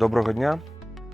Доброго дня.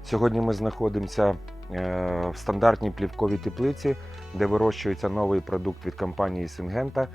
Сьогодні ми знаходимося е, в стандартній плівковій теплиці, де вирощується новий продукт від компанії Сингента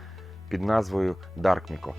під назвою Darkmico.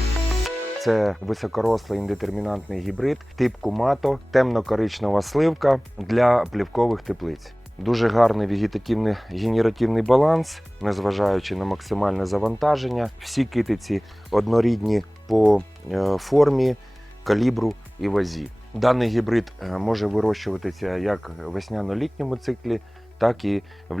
Це високорослий індетермінантний гібрид, тип кумато, темно-коричнева сливка для плівкових теплиць. Дуже гарний вегетативний генеративний баланс, незважаючи на максимальне завантаження. Всі китиці однорідні по е, формі, калібру і вазі. Даний гібрид е, може вирощуватися як в весняно-літньому циклі, так і в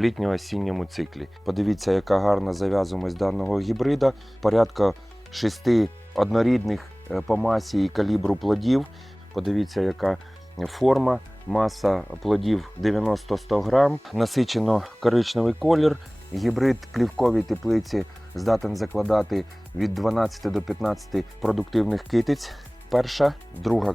літньо-осінньому циклі. Подивіться, яка гарна зав'язуємость даного гібрида. Порядка шести однорідних е, по масі і калібру плодів. Подивіться, яка форма, маса плодів 90-100 грам, насичено коричневий колір. Гібрид плівковій теплиці здатен закладати від 12 до 15 продуктивних китиць. Перша, друга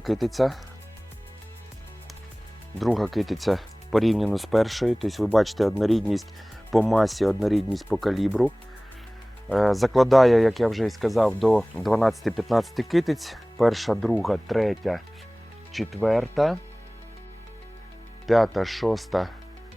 китиця. Друга китиця порівняно з першою. Тобто ви бачите однорідність по масі, однорідність по калібру. Е, Закладає, як я вже і сказав, до 12-15 китиць. Перша, друга, третя, четверта, п'ята, шоста,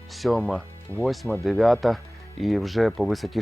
сьома, восьма, дев'ята. І вже по висоті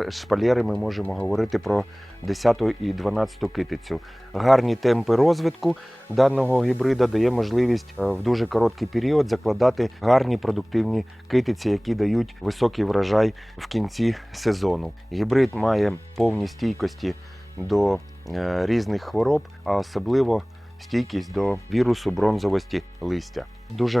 шпалєри ми можемо говорити про 10 і 12 китицю. Гарні темпи розвитку даного гібрида дає можливість е, в дуже короткий період закладати гарні продуктивні китиці, які дають високий врожай в кінці сезону. Гібрид має повні стійкості до е, різних хвороб, а особливо стійкість до вірусу бронзовості листя. Дуже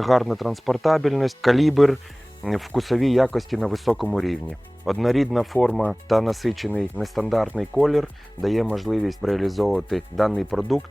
гарна транспортабельність, калібр, вкусові якості на високому рівні. Однорідна форма та насичений нестандартний колір дає можливість реалізовувати даний продукт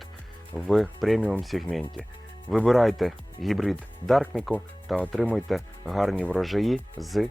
в преміум сегменті. Вибирайте гібрид Darknico та отримуйте гарні врожаї з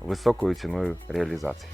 високою ціною реалізації.